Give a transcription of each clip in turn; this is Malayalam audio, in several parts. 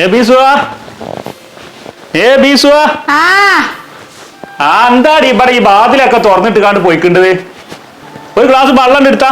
ഏ ബീസുവാ? ഏ ബീസുവാ? ആ. ആ എന്താടി ഇവിടെ ഈ ബാതിലൊക്കെ തുറന്നിട്ട് കാണ്ട് പോയിക്കണ്ടത്? ഒരു ഗ്ലാസ് വെള്ളം എടുത്താ.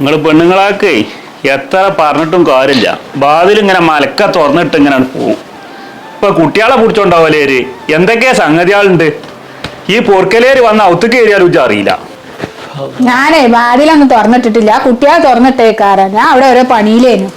നിങ്ങൾ പെണ്ണുങ്ങളാക്കേ എത്ര പറഞ്ഞിട്ടും കാര്യമില്ല. ബാതിൽ ഇങ്ങനെ മലക്ക തുറന്നിട്ട് ഇങ്ങനെ പോവും. ഇപ്പൊ കുട്ടികളെ പിടിച്ചോണ്ടാവലേര് എന്തൊക്കെയാ സംഗതികളുണ്ട്? ഈ പൊർക്കലേര് വന്ന ഔത്തേക്ക് കയറിയാലും ഇജ്ജ് അറിയില്ല. ഞാനേ വാതിലൊന്നും തുറന്നിട്ടിട്ടില്ല. കുട്ടികളെ തുറന്നിട്ടേക്കാരാ. ഞാൻ അവിടെ ഓരോ പണിയിലേനു.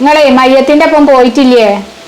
നിങ്ങളെ മയ്യത്തിന്റെ ഒപ്പം പോയിട്ടില്ലേ?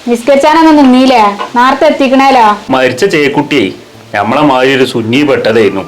നിസ്കരിച്ചാനൊന്നും നിന്നീലേ? നേരത്തെ എത്തിക്കണേലോ? മരിച്ച ചേക്കുട്ടിയെ നമ്മളെ മാതിരി ഒരു സുന്നി പെട്ടതായിരുന്നു.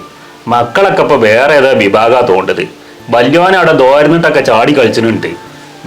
മക്കളൊക്കെ ഇപ്പൊ വേറെ ഏതാ വിഭാഗാ തോണ്ടത്. വല്യോനെ അവിടെ ദോരന്നിട്ടൊക്കെ ചാടി കളിച്ചിട്ടുണ്ട്.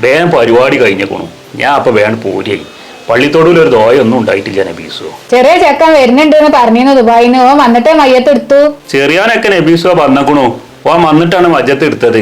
വേഗം പരിപാടി കഴിഞ്ഞേക്കണു. ഞാൻ അപ്പൊ വേണം പോരിയായി. പള്ളിത്തോടിൽ ഒരു ദോയൊന്നും ഉണ്ടായിട്ടില്ല നബീസോ. ചെറിയ ചെക്കൻ വരുന്നുണ്ട് എന്ന് പറഞ്ഞിരുന്നു ദുബായിന്ന്. ഓൻ വന്നിട്ടേ മയ്യത്തെടുത്തു ചെറിയാനൊക്കെ നബീസോ വന്നേക്കണു. ഓ വന്നിട്ടാണ് മജ്ജത്ത് എടുത്തത്.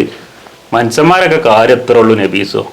മനുഷ്യന്മാരൊക്കെ കാര്യം എത്ര ഉള്ളൂ നബീസോ.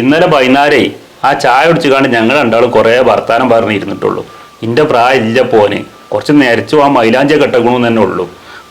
ഇന്നലെ വൈകുന്നേരേ ആ ചായ കുടിച്ചു കണ്ട് ഞങ്ങൾ രണ്ടാളും കുറേ വർത്താനം പറഞ്ഞിരുന്നിട്ടുള്ളൂ. ഇന്റെ പ്രായം ഇല്ല പോനെ. കുറച്ച് നേരച്ചു ആ മൈലാഞ്ച കെട്ടക്കണമെന്ന് തന്നെ ഉള്ളൂ.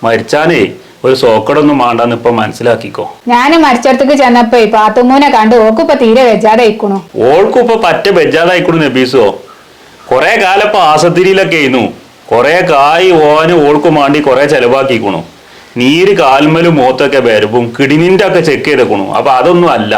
മരിച്ചാനേ ഒരു സോക്കടൊന്നും വേണ്ടെന്ന് ഇപ്പൊ മനസ്സിലാക്കിക്കോ. ഞാൻ മരിച്ചടത്തേക്ക് ചെന്നപ്പോ പാത്തുമൂനെ കണ്ട് ഓക്കിപ്പൊ തീരെ വെജാതെ ആയിക്കണു ഓൾക്കുപ്പ പറ്റ വെജാതെ ആയിക്കണു നബീസോ. കൊറേ കാലം ഇപ്പൊ ആസത്തിരിയിലൊക്കെ ആയിരുന്നു. കൊറേ കായ് ഓന് ഓൾക്കും വേണ്ടി കൊറേ ചെലവാക്കിക്കണു. നീര് കാൽമലും മൂത്തൊക്കെ വരവും കിടിനിന്റെ ഒക്കെ ചെക്ക് ചെയ്തേക്കണു. അപ്പൊ അതൊന്നും അല്ല.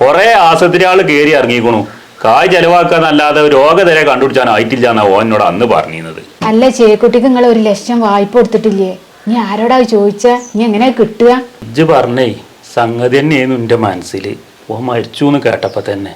കൊറേ ആൾ കയറി ഇറങ്ങിക്കണു. കായ് ചെലവാക്കാന്നല്ലാതെ രോഗതരെ കണ്ടുപിടിച്ചാണ് ആയിട്ടില്ല എന്നാ ഓനോട് അന്ന് പറഞ്ഞിരുന്നത്. അല്ല ചേക്കുട്ടിക്ക് നിങ്ങൾ ഒരു ലക്ഷം വായ്പ കൊടുത്തിട്ടില്ലേ? നീ ആരോടാ ചോദിച്ച? നീ എങ്ങനെ കിട്ടുക? ഇജ്ജ് പറഞ്ഞേ സംഗതി തന്നെയായിരുന്നു എന്റെ മനസ്സിൽ ഓ മരിച്ചു എന്ന് കേട്ടപ്പോൾ തന്നെ.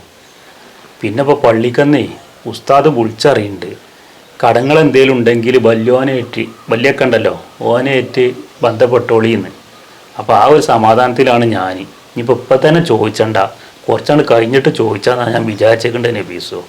പിന്നെ ഇപ്പോൾ പള്ളിക്കന്നേ ഉസ്താദ് വിളിച്ചറിയുന്നുണ്ട് കടങ്ങൾ എന്തേലും ഉണ്ടെങ്കിൽ വല്യോനേറ്റ് വല്യൊക്കെ ഉണ്ടല്ലോ ഓനേറ്റ് ബന്ധപ്പെട്ടോളിന്ന്. അപ്പോൾ ആ ഒരു സമാധാനത്തിലാണ് ഞാൻ ഇനിയിപ്പോൾ ഇപ്പം തന്നെ ചോദിച്ചണ്ട. കുറച്ചാണ്ട് കഴിഞ്ഞിട്ട് ചോദിച്ചാന്നാണ് ഞാൻ വിചാരിച്ചേക്കണ്ടേ നബീസോ.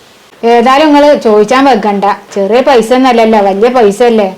ഏതായാലും നിങ്ങൾ ചോദിച്ചാൻ വെക്കണ്ട. ചെറിയ പൈസ ഒന്നല്ലല്ലോ വലിയ പൈസ അല്ലേ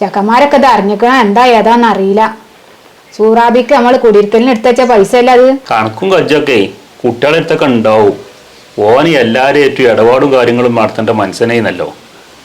ചെക്കന്മാരൊക്കെ ഇത് അറിഞ്ഞിക്കണ എന്താ ഏതാന്ന് അറിയില്ല. സൂറാബിക്ക് നമ്മൾ കുടിയിരിക്കലിന് എടുത്തുവെച്ച പൈസ അല്ല അത്? കണക്കും കജ്ജൊക്കെ കുട്ടികളെടുത്തൊക്കെ ഉണ്ടാവും. ഓന് എല്ലാവരും ഏറ്റവും ഇടപാടും കാര്യങ്ങളും നടത്തേണ്ട മനസ്സിനെയെന്നല്ലോ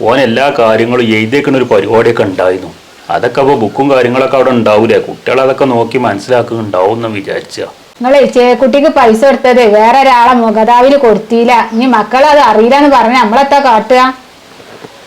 ഓൻ എല്ലാ കാര്യങ്ങളും എഴുതിയേക്കുന്ന ഒരു പരിപാടിയൊക്കെ ഉണ്ടായിരുന്നു. അതൊക്കെ അപ്പോൾ ബുക്കും കാര്യങ്ങളൊക്കെ അവിടെ ഉണ്ടാവൂലേ? കുട്ടികൾ അതൊക്കെ നോക്കി മനസ്സിലാക്കുന്നുണ്ടാവും എന്ന് വിചാരിച്ച. നിങ്ങളെ ചേക്കുട്ടിക്ക് പൈസ എടുത്തത് വേറെ ഒരാളെ മുഖതാവിൽ കൊടുത്തില്ല. ഇനി മക്കളെ അത് അറിയില്ലെന്ന് പറഞ്ഞ നമ്മളെത്താ കാട്ടുക?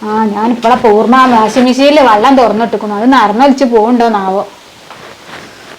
ആ ഞാൻ ഇപ്പളെ പൂർണ വാഷിംഗ് മെഷീനിൽ വെള്ളം തുറന്നിട്ടിക്കുന്നു അത് നിറഞ്ഞൊലിച്ച് പോകണ്ടോന്നാവോ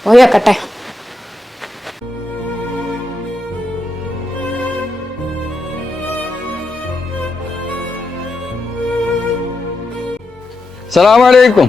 പോയി വെക്കട്ടെ. സലാമലൈക്കും.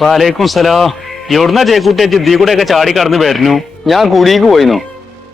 വാലൈക്കും സലാം. എവിടുന്ന ചേക്കൂട്ടി ജിദ്ദി കൂടെ ഒക്കെ ചാടി കടന്ന് വരുന്നു. ഞാൻ കുടിക്ക് പോയിന്നു.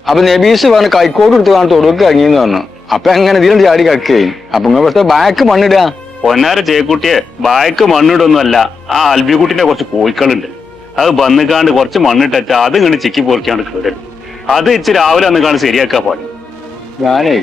അപ്പൊ നബീസ് പറഞ്ഞു കൈക്കോട്ട് എടുത്ത് കാണാൻ തൊടുക്ക് കഴിഞ്ഞു പറഞ്ഞു. അപ്പൊ എങ്ങനെ ഇതിലും ചാടി കക്കുകയും അപ്പൊ ഇവിടുത്തെ ബാക്ക് മണ്ണിടുക പൊന്നാര ചേക്കുട്ടിയെ ബാക്ക് മണ്ണിടൊന്നുമല്ല ആ അൽബിക്കുട്ടിന്റെ കുറച്ച് കോഴിക്കളുണ്ട്. അത് വന്നുകാണ്ട് കുറച്ച് മണ്ണിട്ടച്ച അത് ഇങ്ങനെ ചിക്കി പൊറിക്കാണ്ട് കേടൽ അത് ഇച്ചി രാവിലെ അന്ന് കാണാൻ ശരിയാക്കാ പോലെ ഞാനേ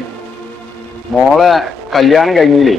മോളെ കല്യാണം കഴിഞ്ഞില്ലേ?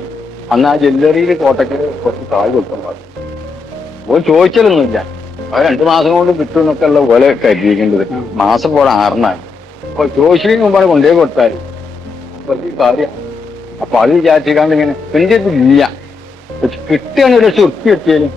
അന്ന് ആ ജ്വല്ലറിയിൽ കോട്ടയ്ക്ക് കുറച്ച് കായ് കൊടുക്കാൻ പാടും ഓ ചോദിച്ചതൊന്നുമില്ല. അത് രണ്ടു മാസം കൊണ്ട് കിട്ടും എന്നൊക്കെ ഉള്ള പോലെ കരുതിയിരിക്കേണ്ടത് മാസം പോലെ ആറിനായി അപ്പൊ ചോദിച്ചതിന് മുമ്പാണ് കൊണ്ടേ കൊടുത്താൽ വലിയ കാര്യം. അപ്പൊ അത് വിചാരിച്ചിക്കാണ്ട് ഇങ്ങനെ എന്റെ ഇല്ല പക്ഷെ കിട്ടുകയാണ് ഒരു ലക്ഷം ഉറുപ്പി എത്തിയാലും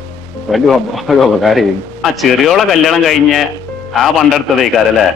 വലിയ ഉപ- ഉപകാരം ആ ചെറിയോളെ കല്യാണം കഴിഞ്ഞ് ആ പണ്ടെടുത്തതേക്കാരല്ലേ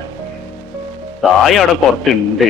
തായ അവിടെ കുറച്ചുണ്ട്.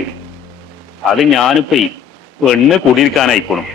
അത് ഞാനിപ്പോ പെണ്ണ് കുടിയിരിക്കാനായിക്കോണം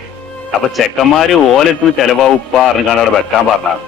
അപ്പൊ ചെക്കന്മാര് ഓലത്തിന് ചെലവാ ഉപ്പ അറിഞ്ഞാണ്ട് അവിടെ വെക്കാൻ പറഞ്ഞത്.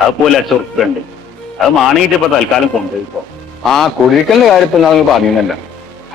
അതുപോലെ ലക്ഷം അത് മാണിയിട്ട് ഇപ്പൊ തൽക്കാലം കൊണ്ടുപോയിപ്പോ ആ കുടിക്കലിന്റെ കാര്യത്തിൽ നിങ്ങൾ പറഞ്ഞല്ലോ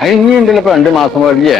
അതിന് ഉണ്ടല്ലോ ഇപ്പൊ രണ്ട് മാസം വരില്ലേ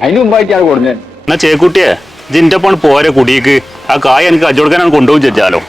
അതിന് മുമ്പായിട്ടാണ് കൊടുത്തത്. എന്നാ ചേക്കുട്ടിയെ ഇതിന്റെ പോണ് പോരെ കുടിയേക്ക് ആ കായ എനിക്ക് കച്ചവടക്കാനാണ് കൊണ്ടുപോയി ചോദിച്ചാലോ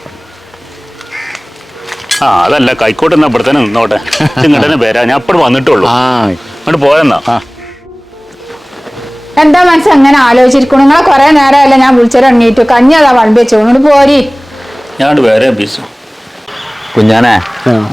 ആ അതല്ല കൈക്കോട്ട് എന്നാ ഇവിടെ തന്നെ നിന്നോട്ടെ. ഇങ്ങോട്ട് തന്നെ വരാ. ഞാൻ അപ്പോഴും വന്നിട്ടുള്ളൂ. ആ. അങ്ങോട്ട് പോയെന്നാ. എന്താ മനസ്സ് അങ്ങനെ ആലോചിച്ചിരിക്കണു നിങ്ങളെ കുറെ നേരമല്ല ഞാൻ വിളിച്ചിറങ്ങിയിട്ട് കഞ്ഞി അതാ വണ്ടി വെച്ചു ഇങ്ങോട്ട് പോരി. ഞാൻ വേറെ ബീസു. കുഞ്ഞാനെ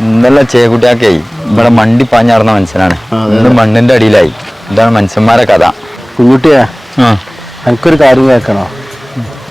ഇന്നലെ ചേക്കുട്ടിയാക്കേ ഇവിടെ മണ്ടി പാഞ്ഞടന്ന മനുഷ്യനാണ്. ഇന്ന് മണ്ണിന്റെ അടിയിലായി. ഇതാണ് മനുഷ്യന്മാരെ കഥ. കുഞ്ഞുട്ടിയാ. എനിക്കൊരു കാര്യം കേൾക്കണോ?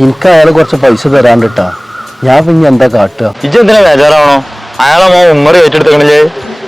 എനിക്ക് അയാൾ കുറച്ച് പൈസ തരാണ്ട് കേട്ടോ ഞാൻ പിന്നെ എന്താ കാട്ടുക? ഇജ് എന്തിനാ ബേജാറാവണോ? അയാളെ മോ ഉമ്മറി ഏറ്റെടുത്തേ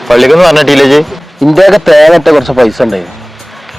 പള്ളിക്കൊന്നും പറഞ്ഞിട്ടില്ലേ ഇജ്ജ്. ഇന്ത്യയൊക്കെ തേങ്ങട്ട കുറച്ച് പൈസ ഉണ്ടായിരുന്നു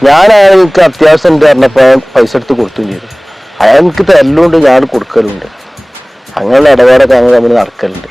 ഞാൻ അയാൾ എനിക്ക് അത്യാവശ്യം ഉണ്ട് പറഞ്ഞപ്പോൾ പൈസ എടുത്ത് കൊടുത്തും ചെയ്തു. അയാൾ എനിക്ക് തരലുണ്ട് ഞാൻ കൊടുക്കലുണ്ട്. അങ്ങനെയുള്ള ഇടപാടൊക്കെ അങ്ങനെ തമ്മിൽ നടക്കലുണ്ട്.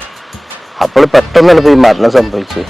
അപ്പോൾ പെട്ടെന്ന് ഇപ്പൊ ഈ മരണം സംഭവിച്ചു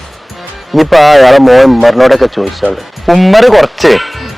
ഇനിയിപ്പോ അയാളെ മോൻ ഉമ്മറിനോടൊക്കെ ചോദിച്ചാൾ ഉമ്മർ കുറച്ച്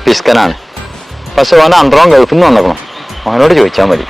പിസ്കനാണ്. പക്ഷെ ഓൻ അന്തറോം ഗൾഫിൽ നിന്ന് വന്നേക്കണം. അവനോട് ചോദിച്ചാൽ മതി.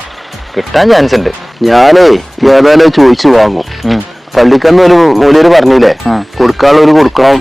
കിട്ടാൻ ചാൻസ് ഉണ്ട്. ഞാനേ ഏതായാലും ചോദിച്ചു വാങ്ങും. പള്ളിക്കന്ന് ഒരു മൂലര് പറഞ്ഞില്ലേ. കൊടുക്കാനുള്ളവര് കൊടുക്കണം.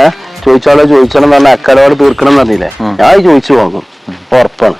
ഏഹ് ചോദിച്ചാളോ ചോദിച്ചണം എന്ന് പറഞ്ഞാൽ അക്കാലോട് തീർക്കണം എന്ന് പറഞ്ഞില്ലേ? ഞാൻ ചോദിച്ചു വാങ്ങും. ഉറപ്പാണ്.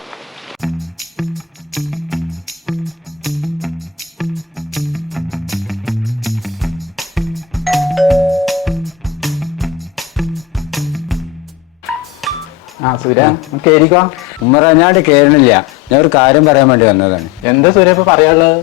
സൂര്യ കേരിക്കോ ഉമ്മറ ഞാൻ കയറണില്ല ഞാൻ ഒരു കാര്യം പറയാൻ വേണ്ടി വന്നതാണ്. എന്താ സൂര്യ ഇപ്പൊ പറയാനുള്ളത്?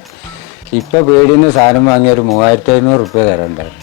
ഇപ്പൊ പേടിയിൽ നിന്ന് സാധനം വാങ്ങിയ ഒരു മൂവായിരത്തി അഞ്ഞൂറ് റുപ്യ തരണ്ടായിരുന്നു.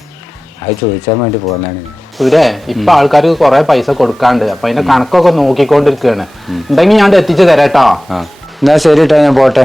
അത് ചോദിച്ചാൻ വേണ്ടി പോകുന്നതാണ് ഞാൻ. സൂര്യ ഇപ്പൊ ആൾക്കാർക്ക് കുറെ പൈസ കൊടുക്കാണ്ട് അപ്പൊ അതിന്റെ കണക്കൊക്കെ നോക്കിക്കൊണ്ടിരിക്കുകയാണ് ഉണ്ടെങ്കിൽ ഞാൻ എത്തിച്ചു തരാട്ടോ. ആ. എന്നാ ശരി കേട്ടോ ഞാൻ പോട്ടെ.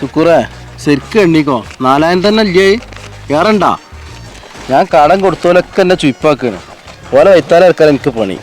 ശുക്കൂറേ ശരിക്കും എണ്ണീക്കോ. നാലായിരം തന്നെ അല്ലേ ഏറണ്ട ഞാൻ കടം കൊടുത്തോലൊക്കെ എന്നെ ചുയിപ്പാക്കാണ്. ഓലെ വൈത്താലെ ഇറക്കാൻ എനിക്ക് പണി.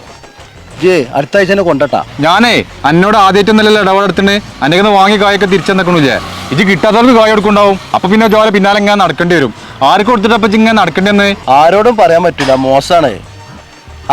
ജേ അടുത്ത ആഴ്ച എന്നെ കൊണ്ടട്ടാ. ഞാനേ എന്നോട് ആദ്യമായിട്ടൊന്നല്ലല്ലോ ഇടപെടുത്തിന് അന്നേക്കൊന്ന് വാങ്ങി കായൊക്കെ തിരിച്ചെന്നക്കണില്ലേ ഇത് കിട്ടാത്തവർക്ക് കായ കൊടുക്കുണ്ടാവും അപ്പൊ പിന്നെ ജോല പിന്നാലെ ഇങ്ങനെ നടക്കേണ്ടി വരും. ആർക്ക് കൊടുത്തിട്ടപ്പ ഇങ്ങനെ നടക്കേണ്ടെന്ന് ആരോടും പറയാൻ പറ്റില്ല മോശമാണ്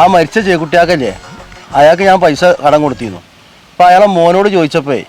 ആ മരിച്ച ചേക്കുട്ടിയാക്കല്ലേ അയാൾക്ക് ഞാൻ പൈസ കടം കൊടുത്തിരുന്നു. അപ്പം അയാളെ മോനോട് ചോദിച്ചപ്പോൾ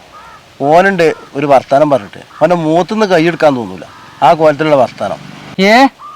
ഓനുണ്ട് ഒരു വർത്താനം പറഞ്ഞിട്ട്. അവന്റെ മൂത്തുനിന്ന് കൈയെടുക്കാൻ തോന്നൂല. ആ കോലത്തിലുള്ള വർത്താനം. ഏ?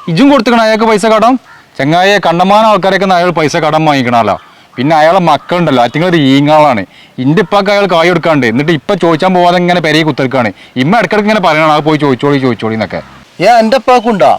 ഇജും കൊടുത്തിക്കണം അയാൾക്ക് പൈസ കടം? ചെങ്ങായ കണ്ടമാന ആൾക്കാരൊക്കെ അയാൾ പൈസ കടം വാങ്ങിക്കണമല്ലോ പിന്നെ അയാളെ മക്കളുണ്ടല്ലോ അറ്റിങ്ങൾ ഒരു ഈങ്ങാളാണ്. ഇന്റെ ഇപ്പൊക്കെ അയാൾ കായ് കൊടുക്കാണ്ട്. എന്നിട്ട് ഇപ്പൊ ചോദിച്ചാൻ പോവാതെ ഇങ്ങനെ പെരയെ കുത്തിരിക്കാണ്. ഇമ്മ ഇടക്കിടക്ക് ഇങ്ങനെ പറയണം ആ പോയി ചോദിച്ചോളി ചോദിച്ചോളി എന്നൊക്കെ. ഏ എന്റെ അപ്പാക്കുണ്ടോ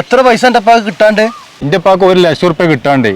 എത്ര പൈസ എന്റെ അപ്പാക്ക് കിട്ടാണ്ട്? എന്റെ ഉപ്പാക്ക് ഒരു ലക്ഷം റുപ്യ കിട്ടാണ്ട്.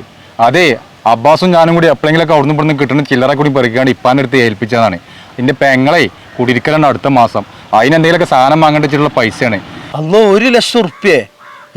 അതെ അബ്ബാസും ഞാനും കൂടി എപ്പോഴെങ്കിലൊക്കെ അവിടുന്ന് ഇവിടുന്ന് കിട്ടുന്ന ചില്ലറ കൂടി പെറുക്കാണ്ട് ഇപ്പാന്റെ അടുത്ത് ഏൽപ്പിച്ചതാണ്. എന്റെ പെങ്ങളെ കുടിരിക്കലാണ് അടുത്ത മാസം. അതിനെന്തെങ്കിലുമൊക്കെ സാധനം വാങ്ങേണ്ട വെച്ചിട്ടുള്ള പൈസയാണ്. അന്നോ ഒരു ലക്ഷം ഉറുപ്പ്യേ?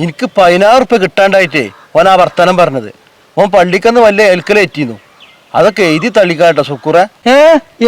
എനിക്ക് പതിനാറ് ഉറുപ്പ്യ കിട്ടാണ്ടായിട്ടേ ഓൻ ആ വർത്തനം പറഞ്ഞത്. ഓൻ പള്ളിക്കന്ന് വല്ല ഏൽക്കലേറ്റിന്നു അതൊക്കെ എഴുതി തള്ളിക്കാട്ടോ സുക്കുറ. ഏ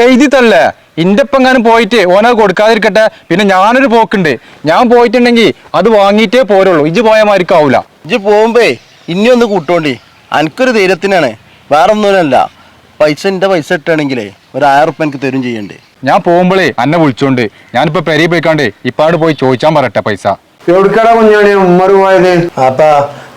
എഴുതി തള്ളേ. ഇന്റെ ഒപ്പം എങ്ങാനും പോയിട്ട് ഓനത് കൊടുക്കാതിരിക്കട്ടെ. പിന്നെ ഞാനൊരു പോക്കുണ്ട്. ഞാൻ പോയിട്ടുണ്ടെങ്കിൽ അത് വാങ്ങിയിട്ടേ പോരുള്ളൂ. ഇജ്ജ് പോയ മാതിരിക്കാവൂല ഇജ്ജ് പോകുമ്പേ ഇനി ഒന്ന് കൂട്ടോണ്ടി. അനക്കൊരു ധൈര്യത്തിനാണ്. വേറെ ഒന്നുമല്ല പൈസ എന്റെ പൈസ ഇട്ടാണെങ്കിലേ ഒരു ആയിരം ഉപ്പ എനിക്ക് തരും ചെയ്യണ്ടേ. ഞാൻ പോകുമ്പോഴേ അന്നെ വിളിച്ചോണ്ട്. ഞാനിപ്പോ പെരി പോയിക്കാണ്ട് ഇപ്പാട് പോയി ചോദിച്ചാൻ പറയട്ടെ പൈസ. എവിടുക്കടാ കുഞ്ഞാണി ഉമ്മറ് പോയത്? അപ്പ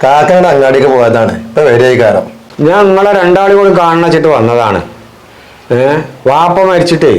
കാക്കയുടെ അങ്ങാടിക്ക് പോയതാണ്. ഇപ്പൊ വരിക കാരം ഞാൻ നിങ്ങളെ രണ്ടാളും കൂടി കാണണച്ചിട്ട് വന്നതാണ്. ഏ വാപ്പ മരിച്ചിട്ടേ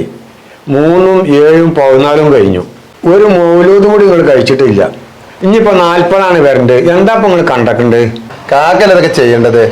മൂന്നും ഏഴും പതിനാലും കഴിഞ്ഞു. ഒരു മൗലൂദും കൂടി നിങ്ങൾ കഴിച്ചിട്ടില്ല. ഇനിയിപ്പോ നാൽപ്പതാണ് വരണ്ട്. എന്താ ഇപ്പൊ നിങ്ങൾ കണ്ടക്കണ്ട്? കാക്കല്ല ഇതൊക്കെ ചെയ്യേണ്ടത്?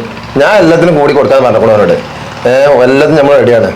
ഞാൻ എല്ലാത്തിനും കൂടി കൊടുക്കാൻ പറഞ്ഞോട് ഏഹ് എല്ലാത്തിനും നമ്മൾ റെഡിയാണ്.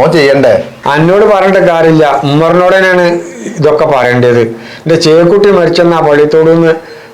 ഓൻ ചെയ്യണ്ടേ? എന്നോട് പറയേണ്ട കാര്യമില്ല. ഉമ്മറിനോടനാണ് ഇതൊക്കെ പറയേണ്ടത്. എന്റെ ചേക്കുട്ടി മരിച്ചെന്ന ആ പള്ളിത്തോട് നിന്ന്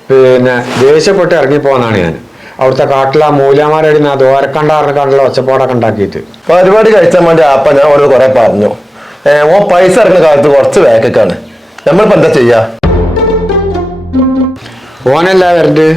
പിന്നെ ദേഷ്യപ്പെട്ട് ഇറങ്ങിപ്പോന്നാണ് ഞാൻ. അവിടുത്തെ കാട്ടിലെ മൂലാമാരടി ആ ദോരക്കണ്ടാറിന് കണ്ടുള്ള ഒച്ചപ്പാടൊക്കെ ഉണ്ടാക്കിയിട്ട്. പരിപാടി കഴിച്ചാൽ വേണ്ടി ആപ്പ ഞാൻ അവരോട് കുറെ പറഞ്ഞു. ഓ പൈസ ഇറങ്ങുന്ന കാലത്ത് കുറച്ച് വേക്കൊക്കെയാണ് നമ്മളിപ്പോ എന്താ ചെയ്യാ? ഓനല്ല വരണ്ട്?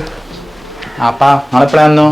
അപ്പാ നിങ്ങളെപ്പോഴാന്നു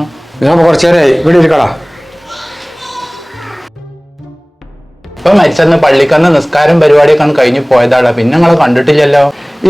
ഞാൻ കുറച്ചേരായി ഇവിടെ ഇരിക്കടാ. ഇപ്പൊ മരിച്ചെന്ന് പള്ളിക്കന്ന് നിസ്കാരം പരിപാടിയൊക്കെ കഴിഞ്ഞു പോയതാടാ. പിന്നെ നിങ്ങളെ കണ്ടിട്ടില്ലല്ലോ.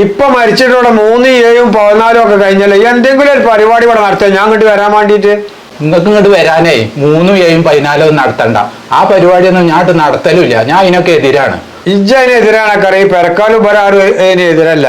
ഇപ്പൊ മരിച്ചിട്ടുള്ള മൂന്ന് ഏഴും പതിനാലും ഒക്കെ കഴിഞ്ഞല്ലേ? എന്തെങ്കിലും ഒരു പരിപാടി ഇവിടെ നടത്താം ഞാൻ ഇങ്ങോട്ട് വരാൻ വേണ്ടിയിട്ട്? നിങ്ങൾക്ക് ഇങ്ങോട്ട് വരാനേ മൂന്നും ഏഴും പതിനാലും ഒന്നും നടത്തണ്ട. ആ പരിപാടിയൊന്നും ഞാൻ ഇട്ട് നടത്തലുമില്ല. ഞാൻ അതിനൊക്കെ എതിരാണ്. ഇജ്ജതിനെതിരാണ് കറി പെരക്കാലും ഉപരാറും അതിനെതിരല്ല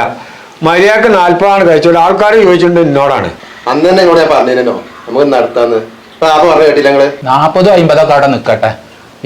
മര്യാദയ്ക്ക് നാൽപ്പതാണ് കഴിച്ചോളൂ. ആൾക്കാർ ചോദിച്ചിട്ടുണ്ട് എന്നോടാണ് അന്ന് തന്നെ എന്നോട് ഞാൻ പറഞ്ഞിരുന്നോ. നമുക്ക് നടത്താന്ന്. അപ്പൊ ആപ്പ പറഞ്ഞു കേട്ടില്ല ഞങ്ങൾ നാൽപ്പതോ അമ്പതൊക്കെ അവിടെ നിൽക്കട്ടെ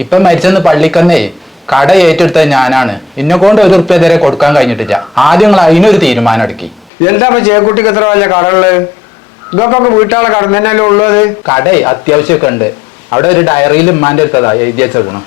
ഇപ്പൊ മരിച്ചെന്ന് പള്ളിക്കന്നേ കട ഏറ്റെടുത്തത് ഞാനാണ്. എന്നെ കൊണ്ട് ഒരു റുപ്യ തരെ കൊടുക്കാൻ കഴിഞ്ഞിട്ടില്ല. ആദ്യം നിങ്ങൾ അതിനൊരു തീരുമാനം എടുക്കി എന്താ ഇപ്പൊ ചേക്കുട്ടിക്ക് എത്ര വലിയ കടകൾ ഇതൊക്കെ വീട്ടാളെ കട തന്നെയല്ലേ ഉള്ളത് കട അത്യാവശ്യമൊക്കെ ഉണ്ട്. അവിടെ ഒരു ഡയറിയിൽ ഉമ്മാന്റെ അടുത്തതാ എഴുതി ഗുണം.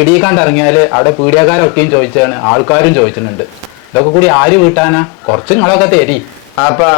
ഇടിയെ കണ്ട് ഇറങ്ങിയാൽ അവിടെ പീഡിയക്കാരൊക്കെയും ചോദിച്ചാണ് ആൾക്കാരും ചോദിച്ചിട്ടുണ്ട്. ഇതൊക്കെ കൂടി ആര് വീട്ടാനാ? കുറച്ച് നിങ്ങളൊക്കെ തരി അപ്പാ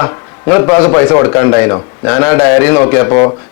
നിങ്ങൾ ഇപ്പൊ പൈസ കൊടുക്കാണ്ടായിനോ? ഞാൻ ആ ഡയറി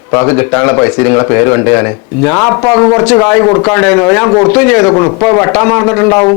ഇപ്പാക്ക് കിട്ടാനുള്ള പൈസ നിങ്ങളെ പേര് കണ്ട് ഞാൻ. ഞാൻ അപ്പൊ അത് കുറച്ച് കായ് കൊടുക്കാണ്ടായിരുന്നു. ഞാൻ കൊടുത്തും ചെയ്തേക്കണു. ഇപ്പൊ വെട്ടാൻ മറന്നിട്ടുണ്ടാവും.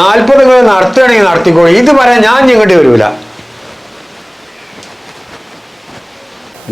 നാൽപ്പത് കിലോ നടത്തുകയാണെങ്കിൽ നടത്തിക്കോ ഇത് പറയാൻ ഞാൻ ഇങ്ങോട്ട് വരൂല.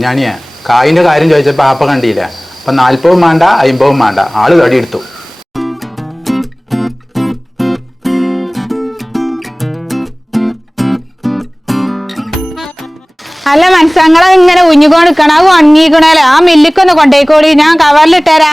ഞാനിയാ കായിന്റെ കാര്യം ചോദിച്ചപ്പോ ആപ്പ കണ്ടില്ല? അപ്പൊ നാൽപ്പതും വേണ്ട അമ്പതും വേണ്ട. ആൾ കടിയെടുത്തു അല്ല മനസ്സങ്ങളെ ഇങ്ങനെ ഉഞ്ഞുകൊണ്ട് നിൽക്കണം അത് ആ മില്ലിക്കൊന്ന് കൊണ്ടേക്കോളി ഞാൻ കവറിലിട്ടരാ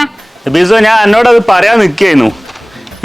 ബിസോ ഞാൻ എന്നോട് അത് പറയാൻ നിൽക്കായിരുന്നു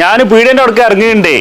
ഞാൻ പീടിയന്റെ അടുക്ക ഇറങ്ങിയിട്ടുണ്ടേ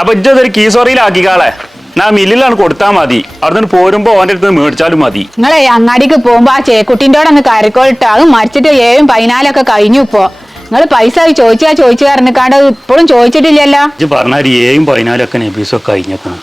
അപ്പൊ ഇജ്ജതൊരു കീസോറിയിലാക്കിക്കാളെ ഞാൻ മില്ലിലാണ് കൊടുത്താൽ മതി. അവിടുന്ന് പോരുമ്പോ ഓന്റെ അടുത്ത് മേടിച്ചാലും മതി. നിങ്ങളെ അങ്ങാടിക്ക് പോകുമ്പോ ആ ചേക്കുട്ടിന്റെ ഒന്ന് കരക്കോളിട്ട്. അത് മരിച്ചിട്ട് ഏഴും പതിനാലൊക്കെ കഴിഞ്ഞു ഇപ്പോ. നിങ്ങൾ പൈസ ചോദിച്ചാ ചോദിച്ചു കാരണക്കാണ്ട് ഇപ്പോഴും ചോദിച്ചിട്ടില്ലല്ലോ. ഇജ്ജ് പറഞ്ഞാൽ ഏഴും പതിനാലൊക്കെ നബീസൊക്കെ കഴിഞ്ഞേക്കണം.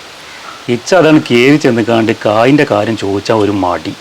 ഇച്ച അതാണ് കയറി കണ്ട് കായിന്റെ കാര്യം ചോദിച്ചാൽ ഒരു മടി.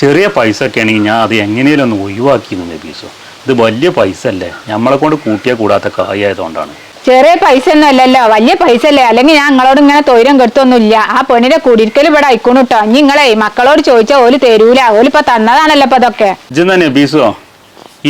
ചെറിയ പൈസ ഒക്കെ ആണെങ്കിൽ ഞാൻ അത് എങ്ങനെയും ഒന്ന് ഒഴിവാക്കിയിരുന്നു നബീസോ. ഇത് വലിയ പൈസ അല്ലേ നമ്മളെ കൊണ്ട് കൂട്ടിയാൽ കൂടാത്ത കായ് ആയതുകൊണ്ടാണ് ചെറിയ പൈസ ഒന്നും അല്ലല്ലോ. വലിയ പൈസ അല്ലേ അല്ലെങ്കിൽ ഞാൻ നിങ്ങളോട് ഇങ്ങനെ തൊയിരം കെടുത്തൊന്നുമില്ല. ആ പെണ്ണിന്റെ കുടിരിക്കൽ ഇവിടെ അയക്കണു കേട്ടോ ഇനി നിങ്ങളെ മക്കളോട് ചോദിച്ചാൽ ഓൽ തരൂല. ഓലിപ്പോ തന്നതാണല്ലോ ഇപ്പൊ അതൊക്കെ ഇജ്ജെന്നാ നബീസോ?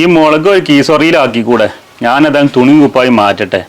ഈ മുളക് ഒരു കീസൊറിയിലാക്കിക്കൂടെ? ഞാനതാണ് തുണി കുപ്പായി മാറ്റട്ടെ.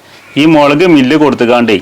ഈ മുളക് മില്ല് കൊടുത്തുകാണ്ടേ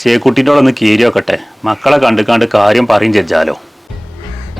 ചേക്കുട്ടിയോടൊന്ന് കീരി വെക്കട്ടെ മക്കളെ കണ്ടുകാണ്ട് കാര്യം പറയും ചെജ്ജാലോ.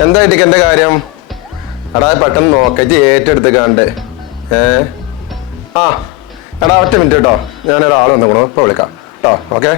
എന്തായിട്ട് എന്റെ കാര്യം? എടാ പെട്ടെന്ന് നോക്കച്ച് ഏറ്റെടുത്ത് കണ്ട് ഏ? ആ എടാ ഒറ്റ മിനിറ്റ് കേട്ടോ. ഞാൻ ഒരാൾ വന്നു ഇപ്പൊ വിളിക്കാം. കേട്ടോ ഓക്കെ?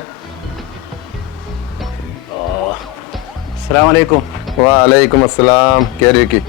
അസ്സലാമലൈക്കും. വലൈക്കും അസ്സലാം കയറിയേക്ക്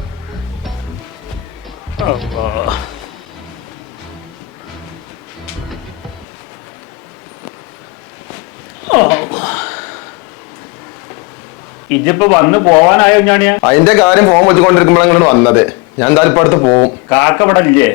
ഇജ്ജിപ്പോ വന്ന് പോവാനായോ ഞാണിയാ അതിന്റെ കാര്യം ഫോൺ വെച്ചുകൊണ്ടിരിക്കുമ്പോഴാണ് ഇങ്ങോട്ട് വന്നത്. ഞാൻ എന്തായാലും ഇപ്പൊ അടുത്ത് പോവും. കാക്ക ഇവിടെ ഇല്ലേ?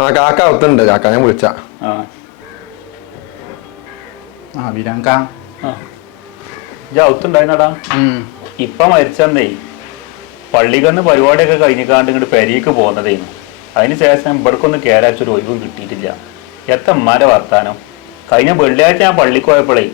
ആ കാക്ക അകത്തുണ്ട്. കാക്ക ഞാൻ വിളിച്ച. ആ. ആ വിരാങ്ക ആ. ഇജ്ജ് ഔത്തുണ്ടായിരുന്നടാ ഇപ്പൊ മരിച്ചന്നേ. പള്ളിക്കന്ന് പരിപാടിയൊക്കെ കഴിഞ്ഞിക്കാണ്ട് ഇങ്ങോട്ട് പെരിക്ക് പോകുന്നതേനു അതിന് ശേഷം ഇവിടക്കൊന്ന് കേരാച്ചൊരു ഒഴിവും കിട്ടിയിട്ടില്ല. എത്ര എത്തമ്മാരെ വർത്താനം. കഴിഞ്ഞ വെള്ളിയാഴ്ച ഞാൻ പള്ളിക്ക് പോയപ്പോഴേ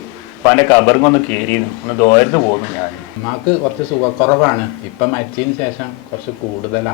അപ്പൊ എന്റെ കബറിങ്ങൊന്ന് കയറിയിരുന്നു ഒന്ന് ദോരത്ത് പോന്നു ഞാൻ ഉമ്മാക്ക് കുറച്ച് സുഖക്കുറവാണ്. ഇപ്പം മരിച്ചതിന് ശേഷം കുറച്ച് കൂടുതലാ.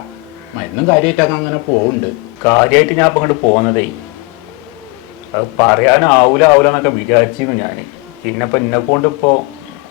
മരുന്നും കാര്യമായിട്ടൊക്കെ അങ്ങനെ പോകുന്നുണ്ട് കാര്യമായിട്ട് ഞാൻ അപ്പൊ ഇങ്ങോട്ട് പോകുന്നതേ അത് പറയാനാവൂല ആവൂല എന്നൊക്കെ വിചാരിച്ചിരുന്നു ഞാൻ പിന്നെ ഇപ്പൊ എന്നെ കൊണ്ട് ഇപ്പോ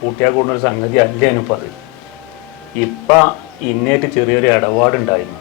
കൂട്ടിയാൽ കൂടുന്നൊരു സംഗതി അല്ല ഇപ്പൊ അത്. ഇപ്പൊ ഇന്നേറ്റ് ചെറിയൊരു ഇടപാടുണ്ടായിരുന്നു.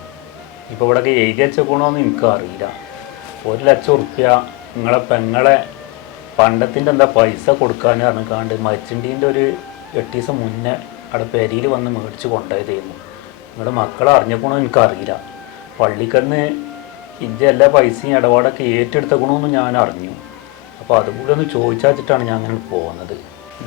ഇപ്പൊ ഇവിടെയൊക്കെ എഴുതി വെച്ചേക്കണോന്ന് എനിക്ക് അറിയില്ല ഒരു ലക്ഷം ഉറുപ്യ നിങ്ങളെ പെങ്ങളെ പണ്ടത്തിന്റെ എന്താ പൈസ കൊടുക്കാൻ പറഞ്ഞിക്കാണ്ട് മരിച്ചിന്റെ ഒരു എട്ട് ദിവസം മുന്നേ അവിടെ പെരിയിൽ വന്ന് മേടിച്ച് കൊണ്ടുപോയതായിരുന്നു. നിങ്ങളുടെ മക്കളെ അറിഞ്ഞപ്പോണോ എനിക്കറിയില്ല. പള്ളിക്കന്ന് ഇതിന്റെ എല്ലാ പൈസയും ഇടപാടൊക്കെ ഏറ്റെടുത്തക്കണമെന്ന് ഞാൻ അറിഞ്ഞു. അപ്പോൾ അതുകൂടി ഒന്ന് ചോദിച്ചാച്ചിട്ടാണ് ഞാൻ അങ്ങനെ പോകുന്നത്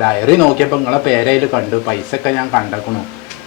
ഡയറി നോക്കിയപ്പോൾ നിങ്ങളെ പേരയിൽ കണ്ടു. പൈസ ഒക്കെ ഞാൻ കണ്ടേക്കണു.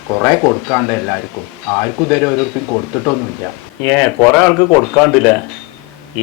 കുറേ കൊടുക്കാണ്ട് എല്ലാവർക്കും. ആർക്കും ഇതുവരെ ഓരോരുത്തരും കൊടുത്തിട്ടൊന്നുമില്ല. ഏ കുറേ ആൾക്ക് കൊടുക്കാണ്ടില്ലേ?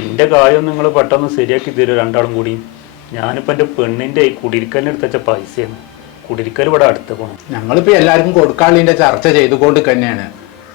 എന്റെ കാര്യം നിങ്ങൾ പെട്ടെന്ന് ശരിയാക്കി തരും രണ്ടാളും കൂടി? ഞാനിപ്പോൾ എന്റെ പെണ്ണിന്റെ കുടിരിക്കലിന് എടുത്തുവച്ച പൈസയാണ്. കുടിരിക്കൽ ഇവിടെ അടുത്ത് പോകണം ഞങ്ങളിപ്പോ എല്ലാവർക്കും കൊടുക്കാളിന്റെ ചർച്ച ചെയ്തുകൊണ്ട് തന്നെയാണ്.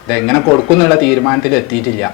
ഇതെങ്ങനെ കൊടുക്കും എന്നുള്ള തീരുമാനത്തിൽ എത്തിയിട്ടില്ല.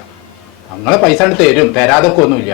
ഞങ്ങളെ പൈസ അങ്ങട് തരും തരാതൊക്കെ ഒന്നുമില്ല.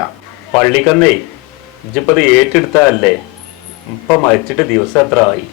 പള്ളിക്കന്നേ ഇജ്ജിപ്പത് ഏറ്റെടുത്തതല്ലേ ഇപ്പം മരിച്ചിട്ട് ദിവസം എത്ര ആയി?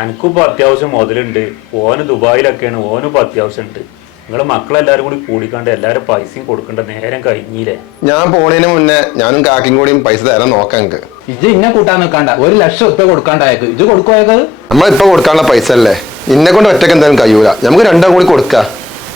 അനക്കിപ്പോൾ അത്യാവശ്യം മുതലുണ്ട്. ഓന് ദുബായിലൊക്കെയാണ് ഓനും ഇപ്പോൾ അത്യാവശ്യമുണ്ട് നിങ്ങൾ മക്കളെല്ലാരും കൂടി കൂടിക്കാണ്ട് എല്ലാരും പൈസയും കൊടുക്കണ്ട നേരം കഴിഞ്ഞില്ലേ? ഞാൻ പോണതിന് മുന്നേ ഞാനും കാക്കിയും കൂടിയും പൈസ തരാൻ നോക്കാം എനിക്ക്. ഇജ്ജ് ഇന്നെ കൂട്ടാൻ നിൽക്കണ്ട ഒരു ലക്ഷം ഉപ്പ കൊടുക്കാണ്ടായക്ക്. ഇജ് കൊടുക്കുവായത് നമ്മളിപ്പോ കൊടുക്കാനുള്ള പൈസ അല്ലേ? ഇന്നെ കൊണ്ട് ഒറ്റയ്ക്ക് എന്തായാലും കഴിയൂല. നമുക്ക് രണ്ടാം കൂടി കൊടുക്കാം.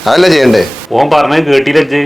അതല്ലേ ചെയ്യണ്ടേ? ഓൻ പറഞ്ഞത് കേട്ടില്ലേ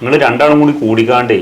നിങ്ങൾ രണ്ടാളും കൂടി കൂടിക്കാണ്ടേ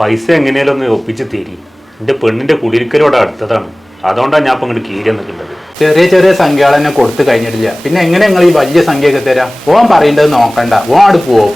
പൈസ എങ്ങനെയാലും ഒന്ന് ഒപ്പിച്ച് തരി. എന്റെ പെണ്ണിന്റെ കുടിരിക്കലോടെ അടുത്തതാണ്. അതുകൊണ്ടാണ് ഞാൻ ഇപ്പം ഇങ്ങോട്ട് കീരി നിൽക്കുന്നത് ചെറിയ ചെറിയ സംഖ്യകൾ തന്നെ കൊടുത്തു കഴിഞ്ഞിട്ടില്ല. പിന്നെ എങ്ങനെ നിങ്ങൾ ഈ വലിയ സംഖ്യയൊക്കെ തരാം? ഓൻ പറയേണ്ടത് നോക്കണ്ട. ഓൻ അവിടെ പോവും.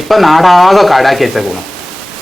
ഇപ്പൊ നാടാകെ കാടാക്കി വെച്ചേക്കണു.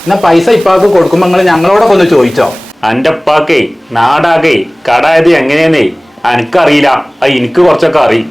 എന്നാ പൈസ ഇപ്പാക്ക് കൊടുക്കുമ്പോ നിങ്ങൾ ഞങ്ങളോടൊക്കെ ഒന്ന് ചോദിച്ചോ? എന്റെ അപ്പാക്കേ നാടാകേ കടായത് എങ്ങനെയെന്നേ എനിക്കറിയില്ല അത് എനിക്ക് കുറച്ചൊക്കെ അറിയും.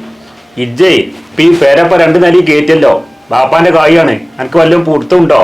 ഇജ്ജേ ഇപ്പൊ ഈ പേരപ്പ രണ്ട് നില കയറ്റല്ലോ ബാപ്പാന്റെ കായാണ്. എനിക്ക് വല്ലതും പൊടുത്തുണ്ടോ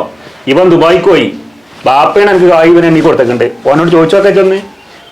ഇവൻ ദുബായിക്ക് പോയി. ബാപ്പയാണ് എനിക്ക് കായ് ഇവനെ നീ കൊടുത്തിട്ടുണ്ട് ഓനോട് ചോദിച്ചോക്കെ ചെന്ന്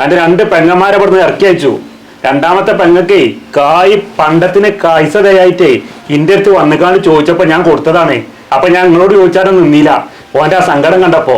എന്റെ രണ്ട് പെങ്ങന്മാരെ ഇവിടുന്ന് ഇറക്കി അയച്ചു. രണ്ടാമത്തെ പെങ്ങക്കേ കായ് പണ്ടത്തിന് കായ്സതയായിട്ടേ ഇന്റെ അടുത്ത് വന്നുകാണ് ചോദിച്ചപ്പോ ഞാൻ കൊടുത്തതാണ്. അപ്പൊ ഞാൻ നിങ്ങളോട് ചോദിച്ചാലും നിന്നില്ല. ഓന്റെ ആ സങ്കടം കണ്ടപ്പോ.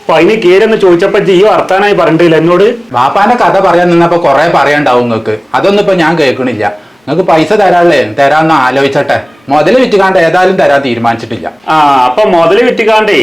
അപ്പൊ അതിന് കേരെന്ന് ചോദിച്ചപ്പോ ഈ വർത്താനായി പറഞ്ഞിട്ടില്ല എന്നോട്? വാപ്പാന്റെ കഥ പറയാൻ നിന്നപ്പോ കൊറേ പറയണ്ടാവും നിങ്ങൾക്ക് അതൊന്നും ഇപ്പൊ ഞാൻ കേൾക്കണില്ല. നിങ്ങൾക്ക് പൈസ തരാല്ലേ? തരാന്ന് ആലോചിച്ചട്ടെ. മുതൽ വിറ്റുകാണ്ട് ഏതായാലും തരാൻ തീരുമാനിച്ചിട്ടില്ല. ആ അപ്പൊ മുതൽ വിറ്റുകാണ്ടേ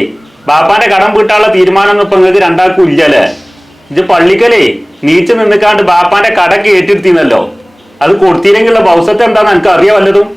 ബാപ്പാന്റെ കടം വീട്ടാനുള്ള തീരുമാനം ഇപ്പൊ നിങ്ങൾക്ക് രണ്ടാൾക്കും ഇല്ലല്ലേ? ഇത് പള്ളിക്കലേ നീച്ച് നിന്നിക്കാണ്ട് ബാപ്പാന്റെ കട ഏറ്റെടുത്തിന്നല്ലോ അത് കൊടുത്തില്ലെങ്കിലുള്ള ഭൗസത്തെ എന്താന്ന് എനിക്ക് അറിയാൻ വല്ലതും?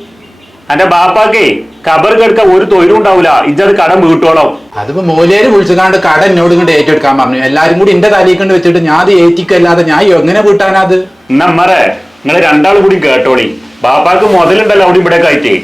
എന്റെ ബാപ്പാക്കേ കബർ കെടുക്ക ഒരു തൊഴിലും ഉണ്ടാവില്ല ഇജ്ജത് കടം വീട്ടോളോ. അതിപ്പോ മൂലേര് വിളിച്ചുകാണ്ട് കട എന്നോട് കൊണ്ട് ഏറ്റെടുക്കാൻ പറഞ്ഞു. എല്ലാരും കൂടി എന്റെ തലയിൽ കൊണ്ട് വെച്ചിട്ട് ഞാൻ അത് ഏറ്റിക്കല്ലാതെ ഞാൻ എങ്ങനെ വീട്ടാനത് നമ്മറെ നിങ്ങൾ രണ്ടാളും കൂടി കേട്ടോളി. ബാപ്പാക്ക് മുതലുണ്ടല്ലോ അവിടെ ഇവിടെ കയറ്റി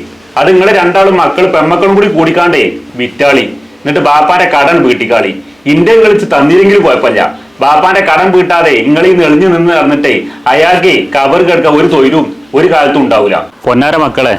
അത് നിങ്ങൾ രണ്ടാളും മക്കൾ പെമ്മക്കളും കൂടി കൂടിക്കാണ്ടേ വിറ്റാളി. എന്നിട്ട് ബാപ്പാന്റെ കടൻ വീട്ടിക്കാളി. ഇന്ത്യ കളിച്ച് തന്നില്ലെങ്കിലും കുഴപ്പമില്ല. ബാപ്പാന്റെ കടം വീട്ടാതെ നിങ്ങൾ നെളിഞ്ഞു നിന്ന് നടന്നിട്ടേ അയാൾക്ക് കവർ കിടക്കാൻ ഒരു തൊഴിലും ഒരു കാലത്തും ഉണ്ടാവില്ല പൊന്നാര മക്കളെ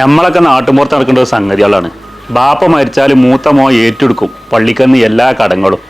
നമ്മളൊക്കെ നാട്ടുമ്പുറത്ത് നടക്കേണ്ട ഒരു സംഗതികളാണ്. ബാപ്പ മരിച്ചാൽ മൂത്ത മോ ഏറ്റെടുക്കും പള്ളിക്കന്ന് എല്ലാ കടങ്ങളും.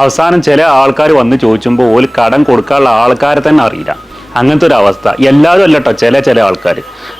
അവസാനം ചില ആൾക്കാർ വന്ന് ചോദിച്ചുമ്പോൾ ഓൽ കടം കൊടുക്കാനുള്ള ആൾക്കാരെ തന്നെ അറിയില്ല. അങ്ങനത്തെ ഒരു അവസ്ഥ. എല്ലാവരും അല്ലട്ടോ ചില ചില ആൾക്കാർ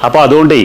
അപ്പോൾ അതുകൊണ്ടേ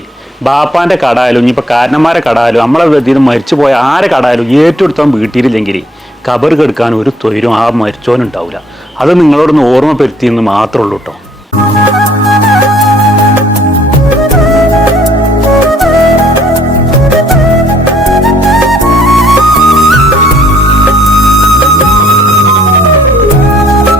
ബാപ്പാന്റെ കടായാലും ഇനിയിപ്പോൾ കാരണന്മാരെ കടായാലും നമ്മളെ ഇതിൽ മരിച്ചു പോയ ആരെ കടായാലും ഏറ്റെടുത്താൻ വീട്ടിലില്ലെങ്കിൽ കബർ കെടുക്കാൻ ഒരു തൊയിലും ആ മരിച്ചോനുണ്ടാവില്ല അത് നിങ്ങളോടൊന്ന് ഓർമ്മപ്പെടുത്തിയെന്ന് മാത്രമേ ഉള്ളൂ കേട്ടോ